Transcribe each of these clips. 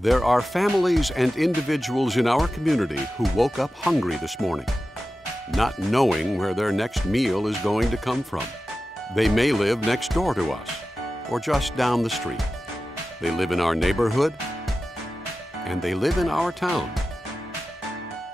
There are families and individuals in our community who woke up hungry this morning, not knowing where their next meal is going to come from. They may live next door to us or just down the street. They live in our neighborhood and they live in our town.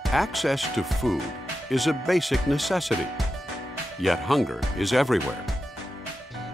Access to food is a basic necessity, yet hunger is everywhere.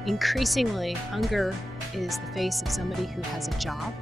Increasingly, hunger is the face of somebody who has a job.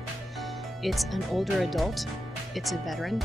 It's an older adult, it's a veteran,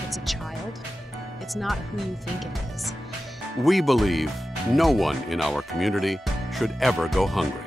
it's a child. It's not who you think it is. We believe no one in our community should ever go hungry.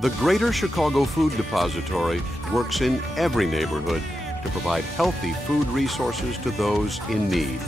The Greater Chicago Food Depository works in every neighborhood to provide healthy food resources to those in need.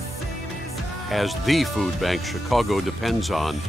As the food bank Chicago depends on,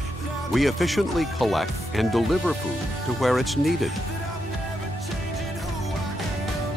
we efficiently collect and deliver food to where it's needed.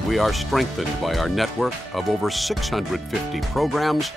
We are strengthened by our network of over 650 programs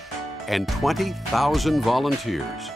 and 20,000 volunteers.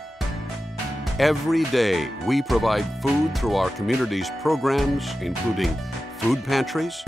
Every day, we provide food through our community's programs, including food pantries,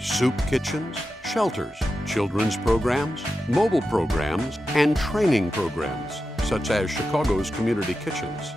soup kitchens, shelters, children's programs, mobile programs, and training programs, such as Chicago's Community Kitchens.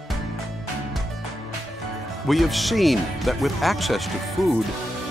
We have seen that with access to food,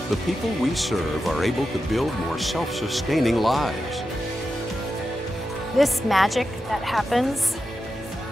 the people we serve are able to build more self-sustaining lives. This magic that happens,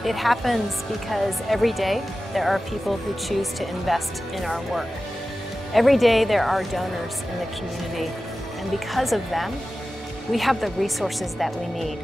it happens because every day there are people who choose to invest in our work. Every day there are donors in the community, and because of them, we have the resources that we need